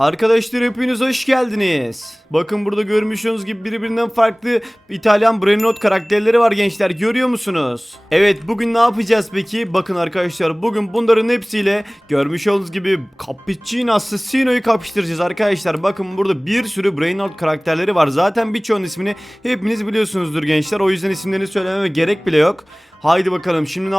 Arkadaşlar hepiniz hoş geldiniz. Bakın burada görmüş olduğunuz gibi birbirinden farklı İtalyan Brainrot karakterleri var gençler görüyor musunuz? Evet bugün ne yapacağız peki? Bakın arkadaşlar bugün bunların hepsiyle görmüş olduğunuz gibi Cappuccino Assassino'yu kapıştıracağız arkadaşlar. Bakın burada bir sürü Brainrot karakterleri var. Zaten birçoğunun ismini hepiniz biliyorsunuzdur gençler. O yüzden isimlerini söylememe gerek bile yok. Haydi bakalım şimdi ne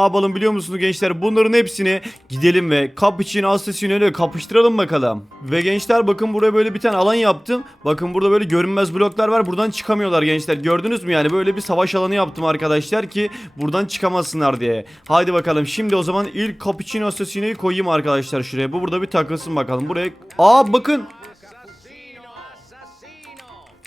yapalım biliyor musunuz gençler? Bunların hepsini gidelim ve Cappuccino Assassino kapıştıralım bakalım. Ve gençler bakın buraya böyle bir tane alan yaptım. Bakın burada böyle görünmez bloklar var. Buradan çıkamıyorlar gençler. Gördünüz mü yani? Böyle bir savaş alanı yaptım arkadaşlar ki buradan çıkamasınlar diye. Haydi bakalım şimdi o zaman ilk Cappuccino Assassino'yu koyayım arkadaşlar şuraya. Bu burada bir takılsın bakalım. Buraya... Aa bakın.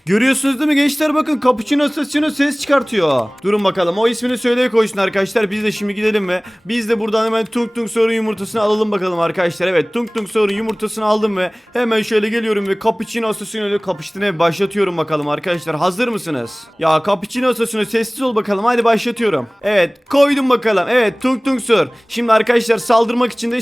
Görüyorsunuz değil mi gençler bakın Cappuccino Assassino ses çıkartıyor. Durun bakalım o ismini söyleye koysun arkadaşlar. Biz de şimdi gidelim ve biz de buradan hemen Tung Tung Sorun yumurtasını alalım bakalım arkadaşlar. Evet Tung Tung Sorun yumurtasını aldım ve hemen şöyle geliyorum ve Cappuccino Assassino ile kapıştırmaya başlatıyorum bakalım arkadaşlar. Hazır mısınız? Ya Cappuccino Assassino sessiz ol bakalım hadi başlatıyorum. Evet koydum bakalım. Evet Tung Tung Sor. Şimdi arkadaşlar saldırmak için de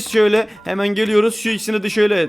şöyle hemen geliyoruz. Şu ikisini de şöyle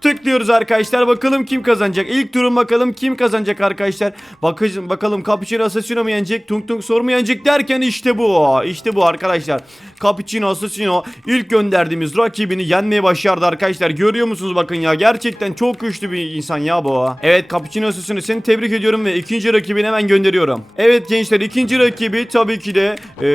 Tıklıyoruz arkadaşlar. Bakalım kim kazanacak. İlk turun bakalım kim kazanacak arkadaşlar. Bakın bakalım Cappuccino Assassino mu yenecek? Tung Tung Sor mu yenecek derken işte bu. İşte bu arkadaşlar. Cappuccino Assassino ilk gönderdiğimiz rakibini yenmeye başardı arkadaşlar. Görüyor musunuz bakın ya. Gerçekten çok güçlü bir insan ya bu. Evet Cappuccino Assassino seni tebrik ediyorum ve ikinci rakibini hemen gönderiyorum. Evet gençler ikinci rakibi tabii ki de e,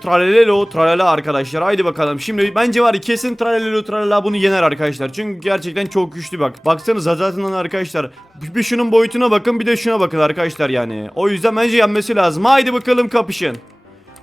Tralelelo Tralala arkadaşlar. Haydi bakalım. Şimdi bence var kesin Tralelelo Tralala bunu yener arkadaşlar. Çünkü gerçekten çok güçlü bak. Baksanıza zaten arkadaşlar. Bir şunun boyutuna bakın bir de şuna bakın arkadaşlar yani. O yüzden bence yenmesi lazım. Haydi bakalım kapışın.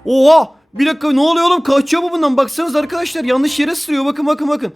Oha! Bir dakika ne oluyor oğlum? Kaçıyor mu bundan? Baksanız arkadaşlar yanlış yere sürüyor. Bakın bakın bakın.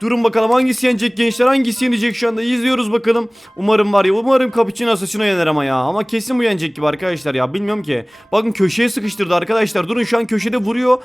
Durun bakalım hangisi yenecek gençler hangisi yenecek şu anda izliyoruz bakalım. Umarım var ya umarım Cappuccino Assassino yener ama ya. Ama kesin bu yenecek gibi arkadaşlar ya bilmiyorum ki. Bakın köşeye sıkıştırdı arkadaşlar durun şu an köşede vuruyor.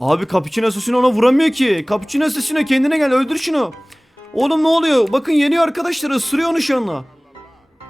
Abi Cappuccino Assassino ona vuramıyor ki. Cappuccino Assassino kendine gel öldür şunu. Oğlum ne oluyor? Bakın yeniyor arkadaşlar ısırıyor onu şu anda.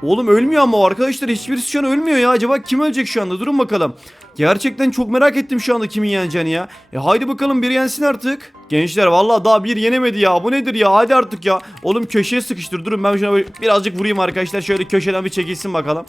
Oğlum ölmüyor ama arkadaşlar hiçbirisi şu an ölmüyor ya. Acaba kim ölecek şu anda? Durun bakalım. Gerçekten çok merak ettim şu anda kimin yeneceğini ya. E haydi bakalım biri yensin artık. Gençler vallahi daha bir yenemedi ya. Bu nedir ya? Hadi artık ya. Oğlum köşeye sıkıştır. Durun ben şuna böyle birazcık vurayım arkadaşlar. Şöyle köşeden bir çekilsin bakalım.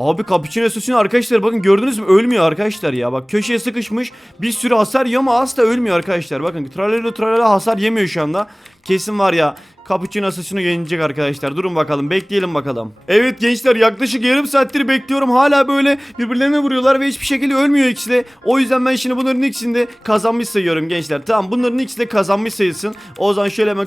Abi Cappuccino Assassino arkadaşlar bakın gördünüz mü ölmüyor arkadaşlar ya bak köşeye sıkışmış bir sürü hasar yiyor ama asla ölmüyor arkadaşlar bakın tralala tralala hasar yemiyor şu anda kesin var ya Cappuccino Assassino yenecek arkadaşlar. Durun bakalım bekleyelim bakalım. Evet gençler yaklaşık yarım saattir bekliyorum. Hala böyle birbirlerine vuruyorlar ve hiçbir şekilde ölmüyor ikisi de. O yüzden ben şimdi bunların ikisini de kazanmış sayıyorum gençler. Tamam bunların ikisi de kazanmış sayılsın. O zaman şöyle hemen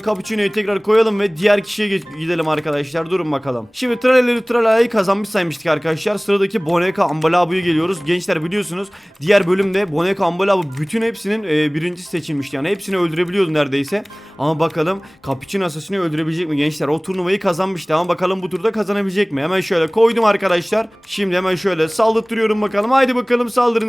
Cappuccino'yu tekrar koyalım ve diğer kişiye gidelim arkadaşlar. Durun bakalım. Şimdi Tralala Tralala'yı kazanmış saymıştık arkadaşlar. Sıradaki Boneka Ambalabu'yu geliyoruz. Gençler biliyorsunuz diğer bölümde Boneka Ambalabu bütün hepsinin e, birincisi seçilmişti. Yani hepsini öldürebiliyordu neredeyse. Ama bakalım Cappuccino Assassino'yu öldürebilecek mi gençler? O turnuvayı kazanmıştı ama bakalım bu turda kazanabilecek mi? Hemen şöyle koydum arkadaşlar. Şimdi hemen şöyle saldırtırıyorum bakalım. Haydi bakalım saldırın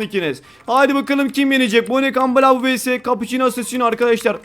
ikiniz. Haydi bakalım kim yenecek? Boneka Ambalabu vs. Cappuccino Assassino arkadaşlar.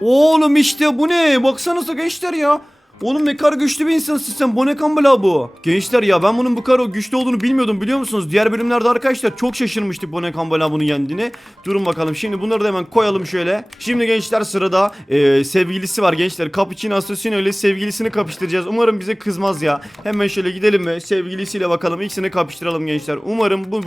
Oğlum işte bu ne? Baksanıza gençler ya. Oğlum ne kadar güçlü bir insansın sen. Bu ne kambala bu? Gençler ya ben bunun bu kadar güçlü olduğunu bilmiyordum biliyor musunuz? Diğer bölümlerde arkadaşlar çok şaşırmıştık bu ne kambala bunu yendiğini. Durun bakalım şimdi bunları da hemen koyalım şöyle. Şimdi gençler sırada e, sevgilisi var gençler. Cappuccino Assassino ile sevgilisini kapıştıracağız. Umarım bize kızmaz ya. Hemen şöyle gidelim ve sevgilisiyle bakalım. İkisini kapıştıralım gençler. Umarım bu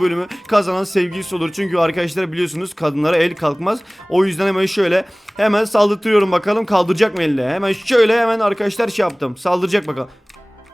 bölümü kazanan sevgilisi olur. Çünkü arkadaşlar biliyorsunuz kadınlara el kalkmaz. O yüzden hemen şöyle hemen saldırtırıyorum bakalım kaldıracak mı elle. Hemen şöyle hemen arkadaşlar şey yaptım. Saldıracak bakalım.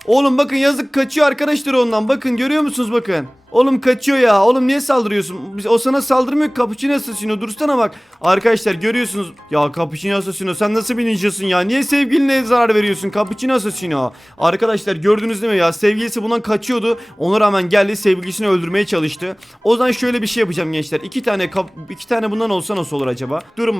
Oğlum bakın yazık kaçıyor arkadaşlar ondan. Bakın görüyor musunuz bakın. Oğlum kaçıyor ya. Oğlum niye saldırıyorsun? Biz- O sana saldırmıyor. Cappuccino Assassino. Dursana bak. Arkadaşlar görüyorsunuz. Ya Cappuccino Assassino sen nasıl bir ninjasın ya? Niye sevgiline zarar veriyorsun? Cappuccino Assassino. Arkadaşlar gördünüz değil mi ya? Sevgilisi bundan kaçıyordu. Ona rağmen geldi sevgilisini öldürmeye çalıştı. O zaman şöyle bir şey yapacağım gençler. İki tane iki tane bundan olsa nasıl olur acaba? Durun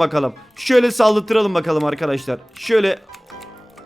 bakalım. Şöyle saldırtıralım bakalım arkadaşlar. Şöyle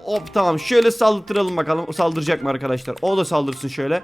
Hop tamam. Şöyle saldıralım bakalım. Saldıracak mı arkadaşlar? O da saldırsın şöyle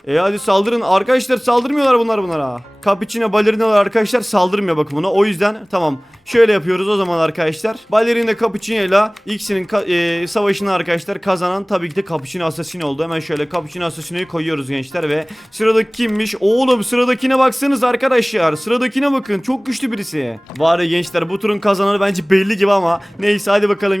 E hadi saldırın. Arkadaşlar saldırmıyorlar bunlar bunlara. Cappuccino balerinalar arkadaşlar saldırmıyor bakın buna. O yüzden tamam. Şöyle yapıyoruz o zaman arkadaşlar. Balerina Cappuccino ile ikisinin e, savaşını arkadaşlar kazanan tabii ki de Cappuccino Assassin oldu. Hemen şöyle Cappuccino Assassino'yu koyuyoruz gençler ve sıradaki kimmiş? Oğlum sıradakine baksanız arkadaşlar. Sıradakine bakın. Çok güçlü birisi. Var ya gençler bu turun kazananı bence belli gibi ama neyse hadi bakalım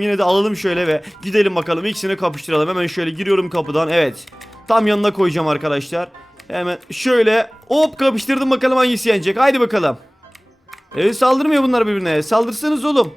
yine de alalım şöyle ve gidelim bakalım. İkisini kapıştıralım. Hemen şöyle giriyorum kapıdan. Evet. Tam yanına koyacağım arkadaşlar. Hemen şöyle hop kapıştırdım bakalım hangisi yenecek. Haydi bakalım. Evet saldırmıyor bunlar birbirine. Saldırsanız oğlum.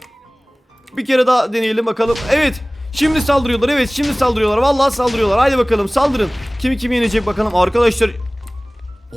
Bir kere daha deneyelim bakalım. Evet. Şimdi saldırıyorlar. Evet şimdi saldırıyorlar. Vallahi saldırıyorlar. Haydi bakalım saldırın. Kimi kimi yenecek bakalım arkadaşlar.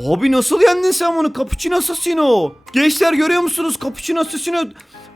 Abi nasıl yendin sen bunu? Cappuccino Assassino. Gençler görüyor musunuz? Cappuccino Assassino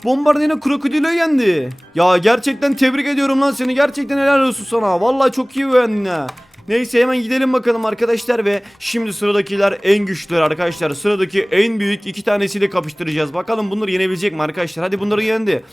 Bombardino Krokodilo yendi. Ya gerçekten tebrik ediyorum lan seni. Gerçekten helal olsun sana. Vallahi çok iyi yendin ha. Neyse hemen gidelim bakalım arkadaşlar ve şimdi sıradakiler en güçlüler arkadaşlar. Sıradaki en büyük iki tanesiyle kapıştıracağız. Bakalım bunları yenebilecek mi arkadaşlar? Hadi bunları yendi.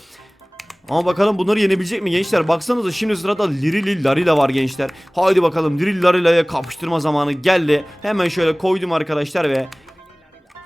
Ama bakalım bunları yenebilecek mi gençler? Baksanıza şimdi sırada Lirili Larila var gençler. Haydi bakalım Lirili Larila'ya kapıştırma zamanı geldi. Hemen şöyle koydum arkadaşlar ve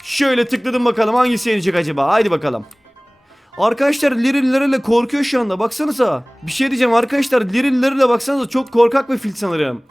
şöyle tıkladım bakalım hangisi yenecek acaba? Haydi bakalım. Arkadaşlar Lirili Larila korkuyor şu anda baksanıza. Bir şey diyeceğim arkadaşlar Lirili Larila baksanıza çok korkak bir fil sanırım.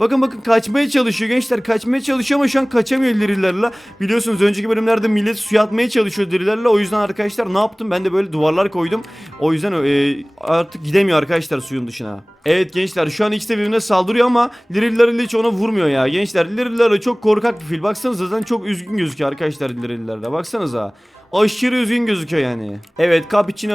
Bakın bakın kaçmaya çalışıyor gençler kaçmaya çalışıyor ama şu an kaçamıyor dirilerle. Biliyorsunuz önceki bölümlerde millet suya atmaya çalışıyor dirilerle. O yüzden arkadaşlar ne yaptım ben de böyle duvarlar koydum. O yüzden e, artık gidemiyor arkadaşlar suyun dışına. Evet gençler şu an ikisi de birbirine saldırıyor ama Lirilerle hiç ona vurmuyor ya. Gençler Lirilerle çok korkak bir fil. Baksanıza zaten çok üzgün gözüküyor arkadaşlar Lirilerle. Baksanıza. Aşırı üzgün gözüküyor yani. Evet Cappuccino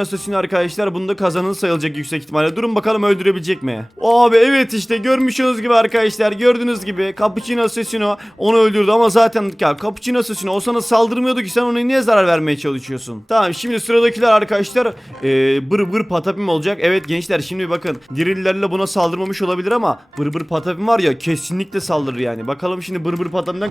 Assassin arkadaşlar bunda kazanın sayılacak yüksek ihtimalle. Durun bakalım öldürebilecek mi? Abi evet işte görmüşsünüz gibi arkadaşlar. Gördüğünüz gibi Cappuccino Assassino onu öldürdü ama zaten ya Cappuccino Assassino o sana saldırmıyordu ki sen ona niye zarar vermeye çalışıyorsun? Tamam şimdi sıradakiler arkadaşlar ee, bır bır patapim olacak. Evet gençler şimdi bakın dirillerle buna saldırmamış olabilir ama bır bır patapim var ya kesinlikle saldırır yani. Bakalım şimdi bır bır patapimden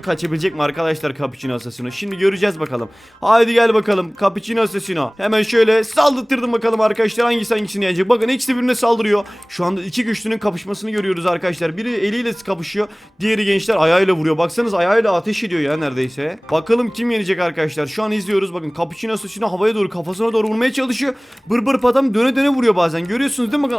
kaçabilecek mi arkadaşlar Cappuccino Assassino? Şimdi göreceğiz bakalım. Haydi gel bakalım Cappuccino Assassino. Hemen şöyle saldırtırdım bakalım arkadaşlar hangisi hangisini yenecek. Bakın ikisi birbirine saldırıyor. Şu anda iki güçlünün kapışmasını görüyoruz arkadaşlar. Biri eliyle kapışıyor. Diğeri gençler ayağıyla vuruyor. Baksanız ayağıyla ateş ediyor ya neredeyse. Bakalım kim yenecek arkadaşlar. Şu an izliyoruz. Bakın Cappuccino Assassino havaya doğru kafasına doğru vurmaya çalışıyor. Bır bır patam döne döne vuruyor bazen. Görüyorsunuz değil mi? Bakın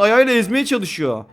ayağıyla ezmeye çalışıyor.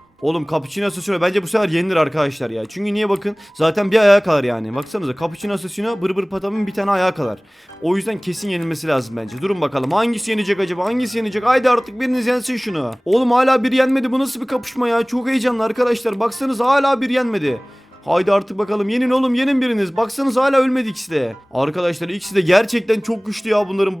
Oğlum Cappuccino Assassino bence bu sefer yenilir arkadaşlar ya. Çünkü niye bakın zaten bir ayağa kalır yani. Baksanıza Cappuccino Assassino bır bır patamın bir tane ayağa kalır. O yüzden kesin yenilmesi lazım bence. Durun bakalım hangisi yenecek acaba? Hangisi yenecek? Haydi artık biriniz yensin şunu. Oğlum hala bir yenmedi. Bu nasıl bir kapışma ya? Çok heyecanlı arkadaşlar. Baksanıza hala bir yenmedi. Haydi artık bakalım yenin oğlum yenin biriniz. Baksanıza hala ölmedi ikisi de. Arkadaşlar ikisi de gerçekten çok güçlü ya bunların.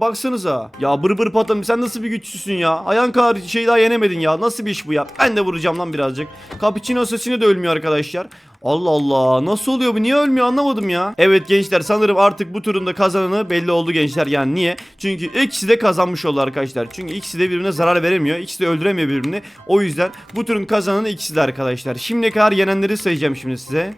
Baksanıza. Ya bır bır patam sen nasıl bir güçsüzsün ya? Ayağın kadar şey daha yenemedin ya. Nasıl bir iş bu ya? Ben de vuracağım lan birazcık. Cappuccino Assassino de ölmüyor arkadaşlar. Allah Allah nasıl oluyor bu niye ölmüyor anlamadım ya. Evet gençler sanırım artık bu turun da kazananı belli oldu gençler yani niye? Çünkü ikisi de kazanmış oldu arkadaşlar. Çünkü ikisi de birbirine zarar veremiyor. İkisi de öldüremiyor birbirini. O yüzden bu turun kazananı ikisi de arkadaşlar. Şimdiye kadar yenenleri sayacağım şimdi size.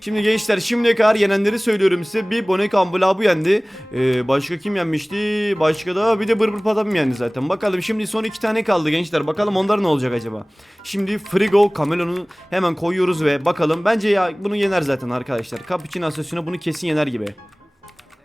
Şimdi gençler şimdiye kadar yenenleri söylüyorum size. Bir Bonek Ambulabu yendi. Ee, başka kim yenmişti? Başka da bir de Bırbır Patam yendi zaten. Bakalım şimdi son iki tane kaldı gençler. Bakalım onlar ne olacak acaba? Şimdi Frigo Camelo'nu hemen koyuyoruz ve bakalım. Bence ya bunu yener zaten arkadaşlar. Cappuccino Assassino bunu kesin yener gibi.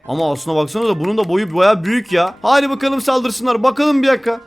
Ama aslına baksana da bunun da boyu baya büyük ya. Hadi bakalım saldırsınlar. Bakalım bir dakika.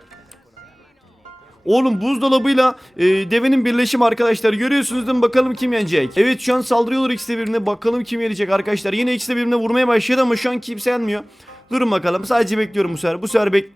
Oğlum buzdolabıyla e, devenin birleşimi arkadaşlar görüyorsunuz değil mi? Bakalım kim yenecek. Evet şu an saldırıyorlar ikisi de birbirine. Bakalım kim yenecek arkadaşlar. Yine ikisi de birbirine vurmaya başladı ama şu an kimse yenmiyor. Durun bakalım. Sadece bekliyorum bu sefer. Bu sefer bek...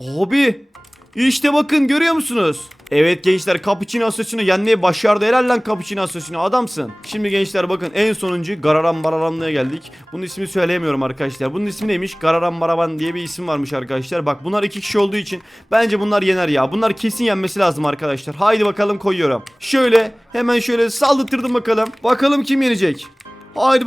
Abi işte bakın görüyor musunuz? Evet gençler Cappuccino Assassino yenmeyi başardı. Helal lan Cappuccino Assassino adamsın. Şimdi gençler bakın en sonuncu Gararam Bararamlı'ya geldik. Bunun ismini söyleyemiyorum arkadaşlar. Bunun ismi neymiş? Gararam Baraban diye bir isim varmış arkadaşlar. Bak bunlar iki kişi olduğu için bence bunlar yener ya. Bunlar kesin yenmesi lazım arkadaşlar. Haydi bakalım koyuyorum. Şöyle hemen şöyle saldırtırdım bakalım. Bakalım kim yenecek. Haydi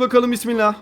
bakalım bismillah.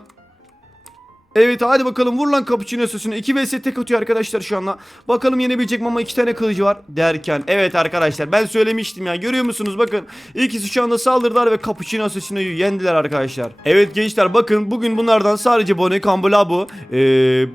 Evet hadi bakalım vur lan Cappuccino sosunu. 2 vs tek atıyor arkadaşlar şu anda. Bakalım yenebilecek mi ama 2 tane kılıcı var derken. Evet arkadaşlar ben söylemiştim ya. Görüyor musunuz bakın. İkisi şu anda saldırdılar ve Cappuccino sosunu yendiler arkadaşlar. Evet gençler bakın bugün bunlardan sadece Bonnie Cambolabu, ee,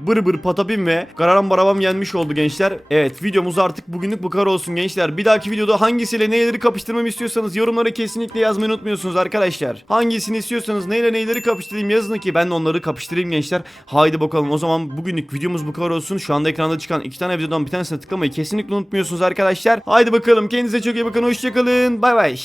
Bır Bır Patapim ve Gararam Barabam yenmiş oldu gençler. Evet videomuz artık bugünlük bu kadar olsun gençler. Bir dahaki videoda hangisiyle neleri kapıştırmamı istiyorsanız yorumlara kesinlikle yazmayı unutmuyorsunuz arkadaşlar. Hangisini istiyorsanız neyle neyleri kapıştırayım yazın ki ben de onları kapıştırayım gençler. Haydi bakalım o zaman bugünlük videomuz bu kadar olsun. Şu anda ekranda çıkan iki tane videodan bir tanesine tıklamayı kesinlikle unutmuyorsunuz arkadaşlar. Haydi bakalım kendinize çok iyi bakın hoşçakalın bay bay.